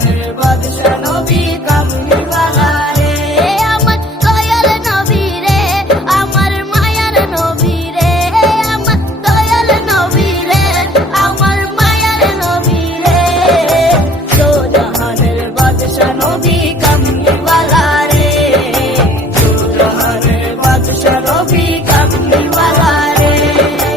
জাহানের বাদশা নবী কামলিওয়ালা রে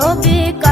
নবী কামলিওয়ালা